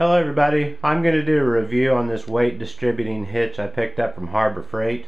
Hello everybody, I'm going to do a review on this weight distributing hitch I picked up from Harbor Freight.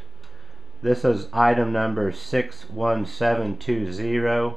This is item number 61720.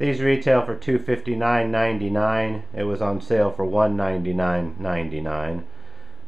These retail for $259.99. It was on sale for $199.99.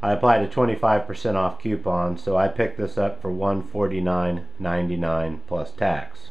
I applied a 25% off coupon, so I picked this up for $149.99 plus tax.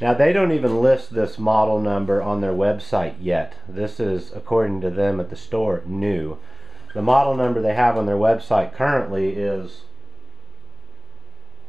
Now they don't even list this model number on their website yet. This is, according to them at the store, new. The model number they have on their website currently is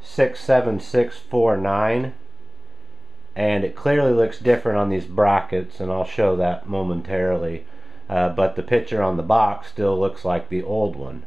67649 and it clearly looks different on these brackets and I'll show that momentarily uh, but the picture on the box still looks like the old one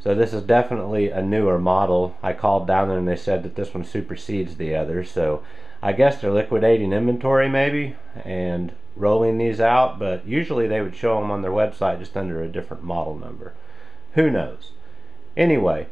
so this is definitely a newer model I called down there and they said that this one supersedes the other so I guess they're liquidating inventory maybe and rolling these out, but usually they would show them on their website just under a different model number. Who knows? Anyway,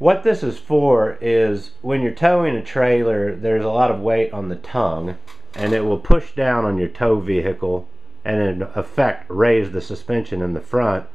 what this is for is when you're towing a trailer, there's a lot of weight on the tongue and it will push down on your tow vehicle and in effect raise the suspension in the front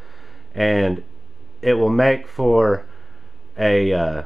and it will make for a uh,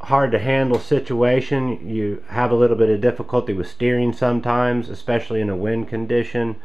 hard to handle situation. You have a little bit of difficulty with steering sometimes, especially in a wind condition,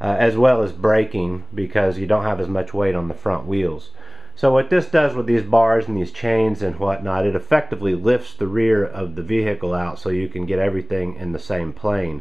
uh, as well as braking because you don't have as much weight on the front wheels. So what this does with these bars and these chains and whatnot, it effectively lifts the rear of the vehicle out so you can get everything in the same plane.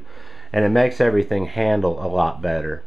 And it makes everything handle a lot better.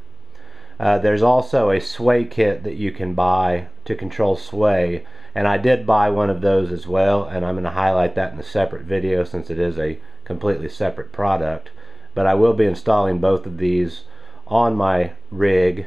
Uh, there's also a sway kit that you can buy to control sway and I did buy one of those as well and I'm going to highlight that in a separate video since it is a completely separate product but I will be installing both of these on my rig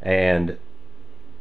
and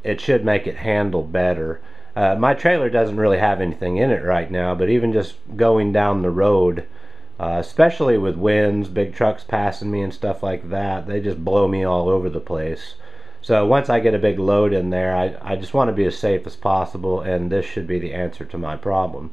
it should make it handle better uh, my trailer doesn't really have anything in it right now but even just going down the road uh, especially with winds, big trucks passing me and stuff like that. They just blow me all over the place. So once I get a big load in there, I, I just want to be as safe as possible, and this should be the answer to my problem.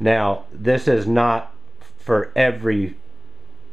Now, this is not for every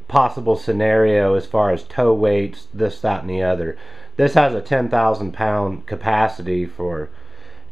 possible scenario as far as tow weights, this, that, and the other. This has a 10,000 pound capacity for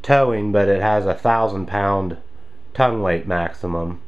towing, but it has a thousand pound tongue weight maximum.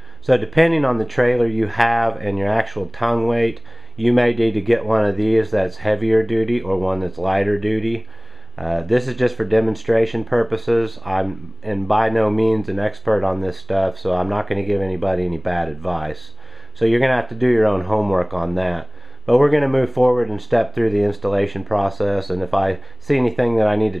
So depending on the trailer you have and your actual tongue weight, you may need to get one of these that's heavier duty or one that's lighter duty. Uh, this is just for demonstration purposes. I'm and by no means an expert on this stuff, so I'm not going to give anybody any bad advice. So you're going to have to do your own homework on that. But we're going to move forward and step through the installation process, and if I see anything that I need to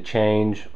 change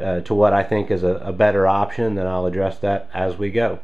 uh, to what I think is a, a better option, then I'll address that as we go.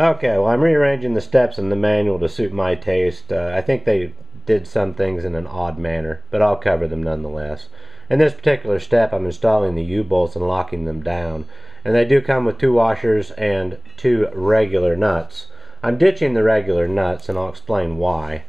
Okay, well I'm rearranging the steps in the manual to suit my taste. Uh, I think they did some things in an odd manner, but I'll cover them nonetheless. In this particular step I'm installing the U-bolts and locking them down. And they do come with two washers and two regular nuts. I'm ditching the regular nuts and I'll explain why.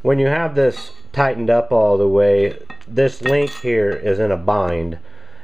When you have this tightened up all the way, this link here is in a bind.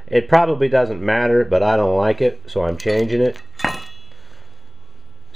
It probably doesn't matter, but I don't like it, so I'm changing it.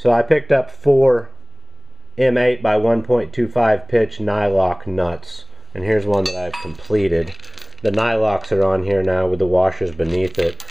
So I picked up four M8 by 1.25 pitch nylock nuts. And here's one that I've completed. The nylocks are on here now with the washers beneath it.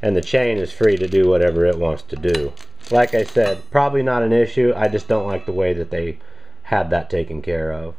And the chain is free to do whatever it wants to do. Like I said, probably not an issue. I just don't like the way that they had that taken care of.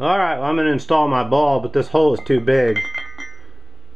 Alright, well I'm going to install my ball, but this hole is too big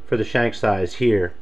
for the shank size here.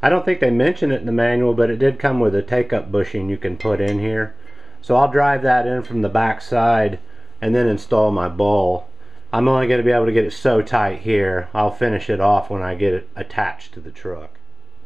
I don't think they mention it in the manual, but it did come with a take-up bushing you can put in here. So I'll drive that in from the back side and then install my ball. I'm only going to be able to get it so tight here. I'll finish it off when I get it attached to the truck.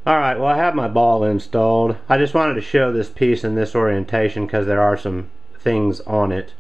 Alright, well I have my ball installed. I just wanted to show this piece in this orientation because there are some things on it.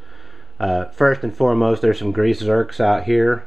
Uh, first and foremost, there's some grease zerks out here.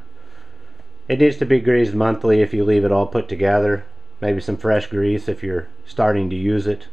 It needs to be greased monthly if you leave it all put together maybe some fresh grease if you're starting to use it.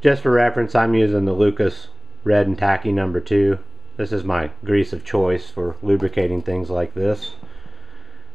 Just for reference, I'm using the Lucas Red 'N' Tacky number 2. This is my grease of choice for lubricating things like this.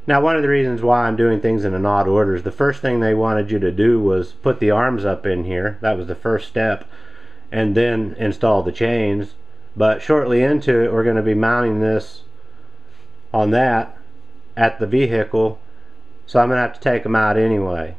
Now one of the reasons why I'm doing things in an odd order is the first thing they wanted you to do was put the arms up in here. That was the first step. And then install the chains. But shortly into it, we're going to be mounting this on that at the vehicle so I'm gonna have to take them out anyway.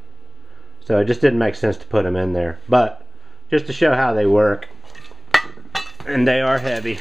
So it just didn't make sense to put them in there. But just to show how they work and they are heavy.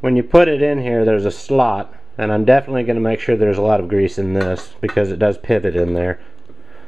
When you put it in here there's a slot and I'm definitely going to make sure there's a lot of grease in this because it does pivot in there.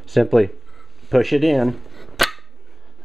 Simply push it in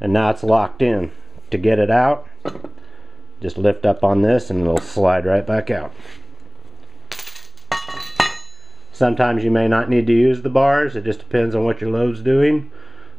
and now it's locked in. To get it out just lift up on this and it'll slide right back out sometimes you may not need to use the bars it just depends on what your load's doing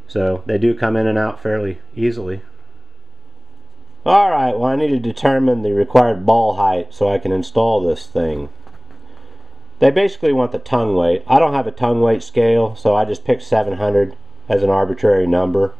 so they do come in and out fairly easily Alright, well I need to determine the required ball height so I can install this thing. They basically want the tongue weight. I don't have a tongue weight scale, so I just picked 700 as an arbitrary number,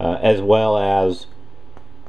uh, as well as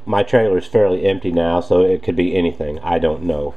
my trailer is fairly empty now, so it could be anything. I don't know.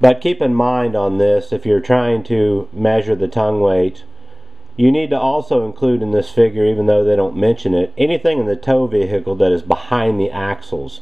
But keep in mind on this, if you're trying to measure the tongue weight, you need to also include in this figure, even though they don't mention it, anything in the tow vehicle that is behind the axles.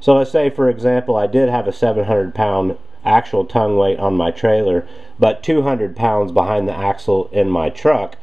So let's say, for example, I did have a 700 pound actual tongue weight on my trailer, but 200 pounds behind the axle in my truck.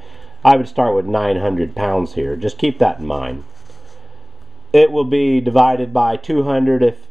I would start with 900 pounds here. Just keep that in mind. It will be divided by 200 if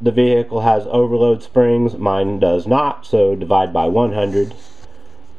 the vehicle has overload springs. Mine does not, so divide by 100.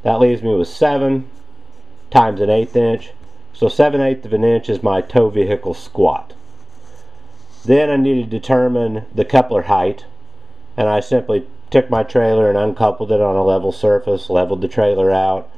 That leaves me with 7 times an eighth inch. So 7 eighths of an inch is my tow vehicle squat. Then I need to determine the coupler height and I simply took my trailer and uncoupled it on a level surface, leveled the trailer out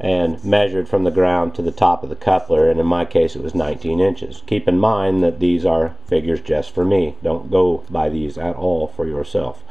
and measured from the ground to the top of the coupler and in my case it was 19 inches. Keep in mind that these are figures just for me. Don't go by these at all for yourself.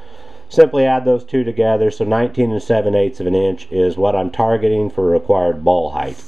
Simply add those two together. So 19 and 7 eighths of an inch is what I'm targeting for required ball height.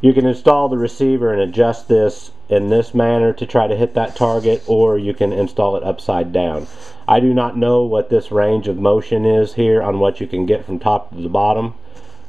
You can install the receiver and adjust this in this manner to try to hit that target or you can install it upside down. I do not know what this range of motion is here on what you can get from top to the bottom.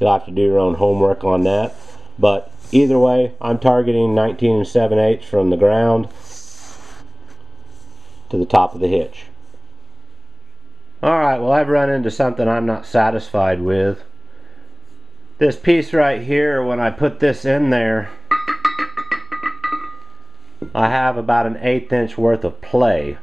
You'll have to do your own homework on that. But either way, I'm targeting 19 and 7 eighths from the ground to the top of the hitch. Alright, well I've run into something I'm not satisfied with. This piece right here, when I put this in there, I have about an eighth inch worth of play.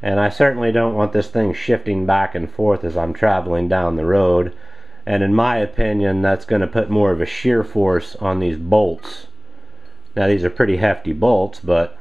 And I certainly don't want this thing shifting back and forth as I'm traveling down the road. And in my opinion, that's going to put more of a shear force on these bolts. Now these are pretty hefty bolts, but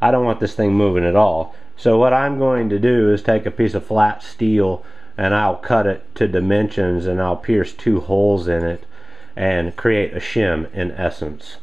I don't want this thing moving at all. So what I'm going to do is take a piece of flat steel and I'll cut it to dimensions and I'll pierce two holes in it and create a shim in essence.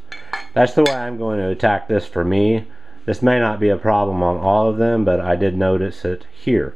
That's the way I'm going to attack this for me. This may not be a problem on all of them, but I did notice it here.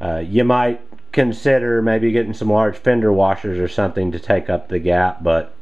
Uh, you might consider maybe getting some large fender washers or something to take up the gap, but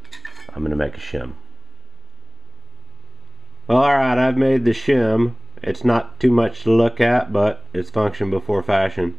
I'm going to make a shim. Alright, I've made the shim it's not too much to look at, but it's function before fashion.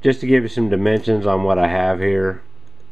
Just to give you some dimensions on what I have here,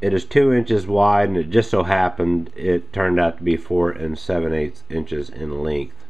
it is 2 inches wide and it just so happened it turned out to be 4 and 7 eighths inches in length.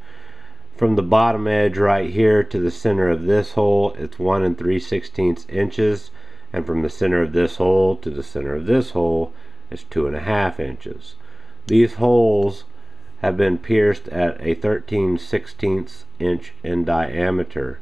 From the bottom edge right here to the center of this hole, it's 1 and 3 sixteenths inches. And from the center of this hole to the center of this hole, it's 2.5 inches. These holes have been pierced at a 13 16th inch in diameter.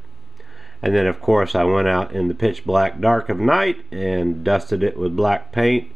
And then of course I went out in the pitch black dark of night and dusted it with black paint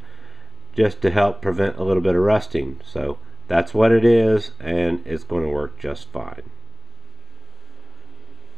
just to help prevent a little bit of rusting. So that's what it is and it's going to work just fine.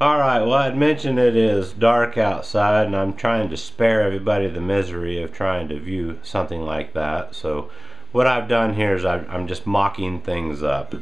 Alright, well I'd mentioned it is dark outside and I'm trying to spare everybody the misery of trying to view something like that. So what I've done here is i am just mocking things up.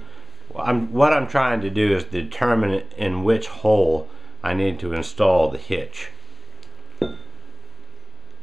I'm, what I'm trying to do is determine in which hole I need to install the hitch.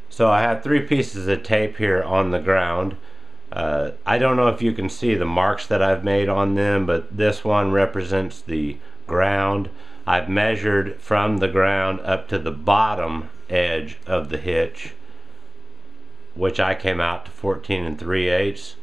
So I have three pieces of tape here on the ground. Uh, I don't know if you can see the marks that I've made on them, but this one represents the ground. I've measured from the ground up to the bottom edge of the hitch which I came out to 14 and 3 eighths.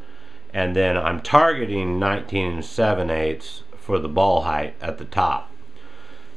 And then I'm targeting 19 and 7 eighths for the ball height at the top.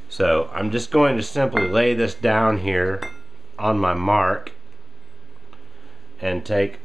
So I'm just going to simply lay this down here on my mark and take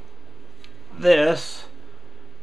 this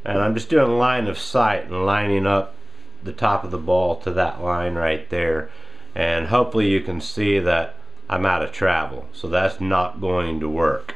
and I'm just doing line of sight and lining up the top of the ball to that line right there. And hopefully you can see that I'm out of travel so that's not going to work.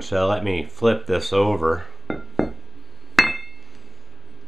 So let me flip this over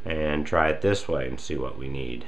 and try it this way and see what we need.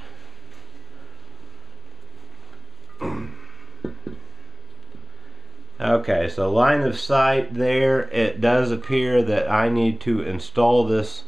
Okay, so line of sight there, it does appear that I need to install this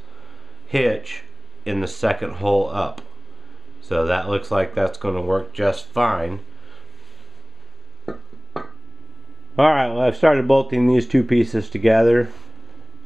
hitch in the second hole up. So that looks like that's going to work just fine. Alright, well I've started bolting these two pieces together.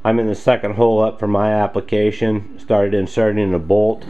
I'm in the second hole up for my application. Started inserting a bolt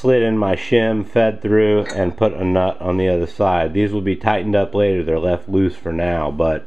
slid in my shim, fed through, and put a nut on the other side. These will be tightened up later. They're left loose for now, but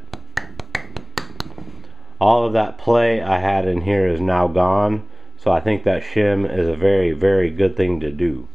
all of that play I had in here is now gone. So I think that shim is a very, very good thing to do.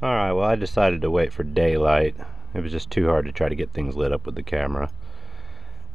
Alright, well I decided to wait for daylight. It was just too hard to try to get things lit up with the camera.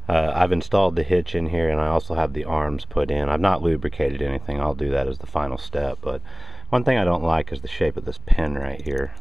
Uh, I've installed the hitch in here and I also have the arms put in. I've not lubricated anything. I'll do that as the final step. But one thing I don't like is the shape of this pin right here.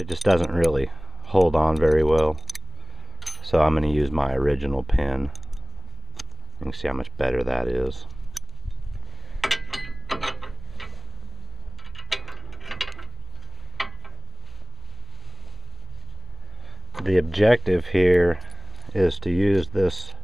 It just doesn't really hold on very well. So I'm going to use my original pin. You can see how much better that is. The objective here is to use this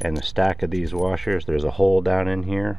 and the stack of these washers. There's a hole down in here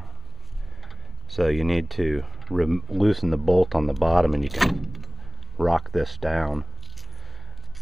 so you need to loosen the bolt on the bottom and you can rock this down.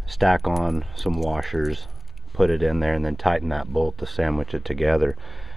Stack on some washers, put it in there and then tighten that bolt to sandwich it together.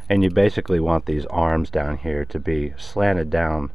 And you basically want these arms down here to be slanted down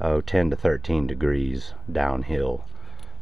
oh, 10 to 13 degrees downhill.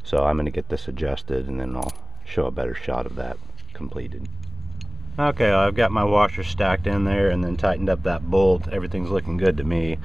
So I'm going to get this adjusted and then I'll show a better shot of that completed. Okay, I've got my washer stacked in there and then tightened up that bolt. Everything's looking good to me.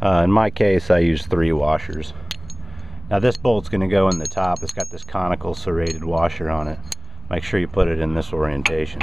Uh, in my case, I use three washers. Now this bolt's going to go in the top. It's got this conical serrated washer on it. Make sure you put it in this orientation.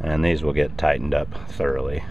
And these will get tightened up thoroughly.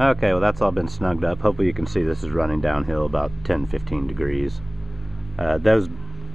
Okay, well that's all been snugged up. Hopefully you can see this is running downhill about 10-15 degrees. Uh, those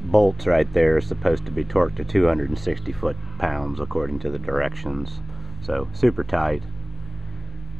bolts right there are supposed to be torqued to 260 foot-pounds according to the directions. So super tight.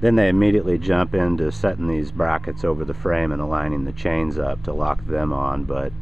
Then they immediately jump into setting these brackets over the frame and aligning the chains up to lock them on, but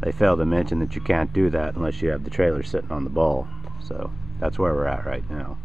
they fail to mention that you can't do that unless you have the trailer sitting on the ball. So that's where we're at right now.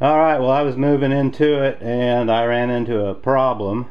Alright, well I was moving into it and I ran into a problem.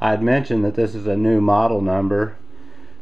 I had mentioned that this is a new model number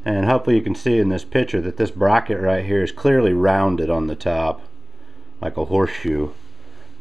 and hopefully you can see in this picture that this bracket right here is clearly rounded on the top like a horseshoe.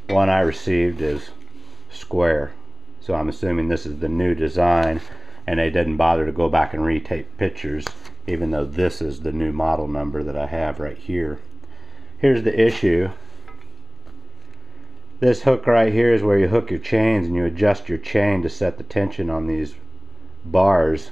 One I received is square. So I'm assuming this is the new design and they didn't bother to go back and retake pictures even though this is the new model number that I have right here. Here's the issue this hook right here is where you hook your chains and you adjust your chain to set the tension on these bars.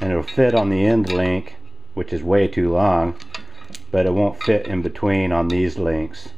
And it'll fit on the end link which is way too long but it won't fit in between on these links.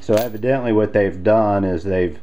So evidently what they've done is they've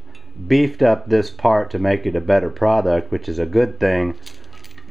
beefed up this part to make it a better product which is a good thing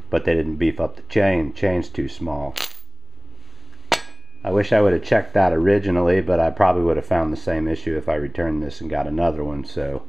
but they didn't beef up the chain. Chain's too small I wish I would have checked that originally, but I probably would have found the same issue if I returned this and got another one. So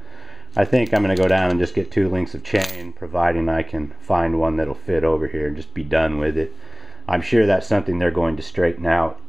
I think I'm going to go down and just get two links of chain, providing I can find one that'll fit over here and just be done with it. I'm sure that's something they're going to straighten out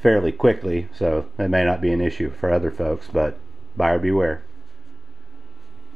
fairly quickly, so it may not be an issue for other folks, but buyer beware.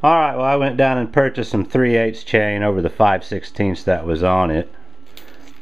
Alright, well I went down and purchased some 3 8 chain over the 5 16 that was on it.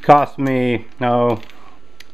Cost me, no,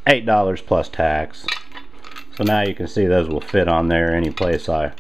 $8 plus tax. So now you can see those will fit on there any place I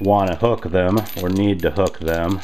want to hook them or need to hook them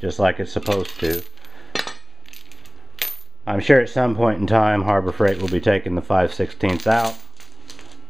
just like it's supposed to. I'm sure at some point in time Harbor Freight will be taking the 5 16 out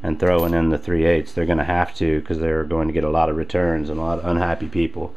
and throwing in the 3 8 They're going to have to because they're going to get a lot of returns and a lot of unhappy people.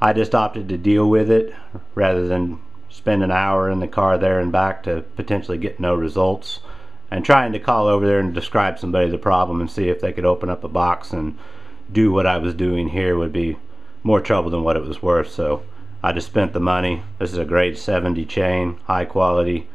I just opted to deal with it rather than spend an hour in the car there and back to potentially get no results and trying to call over there and describe somebody the problem and see if they could open up a box and do what I was doing here would be more trouble than what it was worth. So I just spent the money. This is a grade 70 chain high quality.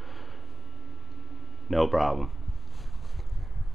No problem.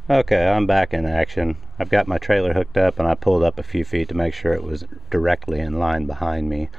Okay I'm back in action. I've got my trailer hooked up and I pulled up a few feet to make sure it was directly in line behind me.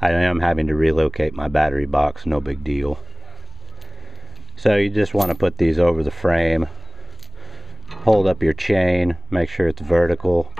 I am having to relocate my battery box no big deal so you just want to put these over the frame. Hold up your chain make sure it's vertical.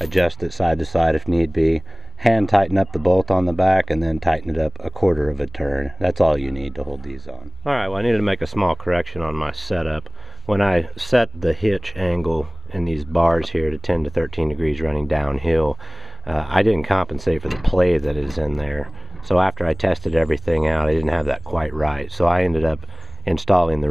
Adjust it side to side if need be. Hand tighten up the bolt on the back and then tighten it up a quarter of a turn. That's all you need to hold these on. All right well i needed to make a small correction on my setup. When i set the hitch angle in these bars here to 10 to 13 degrees running downhill uh, i didn't compensate for the play that is in there. So after i tested everything out i didn't have that quite right. So i ended up installing the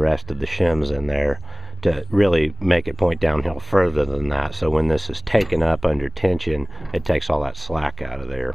rest of the shims in there to really make it point downhill further than that. So when this is taken up under tension, it takes all that slack out of there.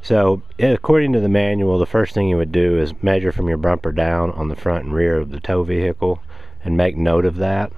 So according to the manual, the first thing you would do is measure from your bumper down on the front and rear of the tow vehicle and make note of that.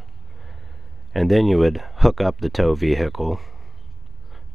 And then you would hook up the tow vehicle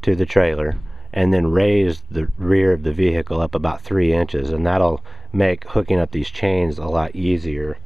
to the trailer and then raise the rear of the vehicle up about three inches and that'll make hooking up these chains a lot easier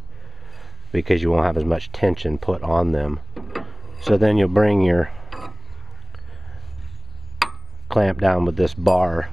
because you won't have as much tension put on them. So then you'll bring your clamp down with this bar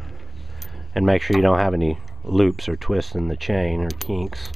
and make sure you don't have any loops or twists in the chain or kinks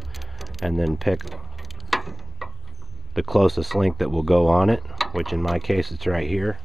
and then pick the closest link that will go on it which in my case it's right here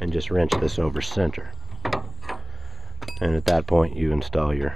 and just wrench this over center and at that point you install your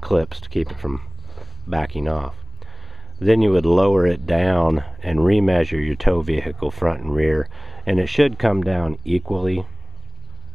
clips to keep it from backing off. Then you would lower it down and remeasure your tow vehicle front and rear and it should come down equally.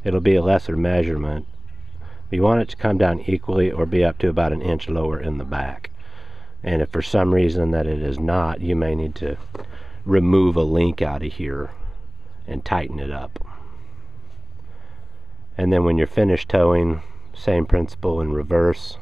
It'll be a lesser measurement. You want it to come down equally or be up to about an inch lower in the back. And if for some reason that it is not you may need to remove a link out of here and tighten it up. And then when you're finished towing same principle in reverse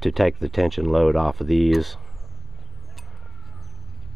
to take the tension load off of these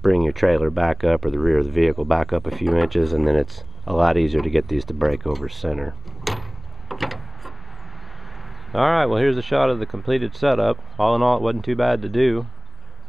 bring your trailer back up or the rear of the vehicle back up a few inches and then it's a lot easier to get these to break over center. Alright, well here's a shot of the completed setup. All in all it wasn't too bad to do.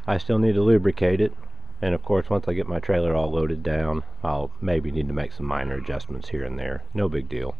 I still need to lubricate it and of course once I get my trailer all loaded down I'll maybe need to make some minor adjustments here and there. No big deal.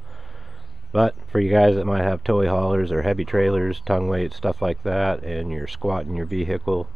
But for you guys that might have toy haulers or heavy trailers, tongue weights, stuff like that, and you're squatting your vehicle,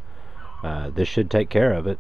uh, this should take care of it.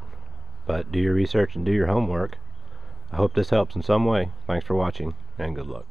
But do your research and do your homework. I hope this helps in some way. Thanks for watching and good luck.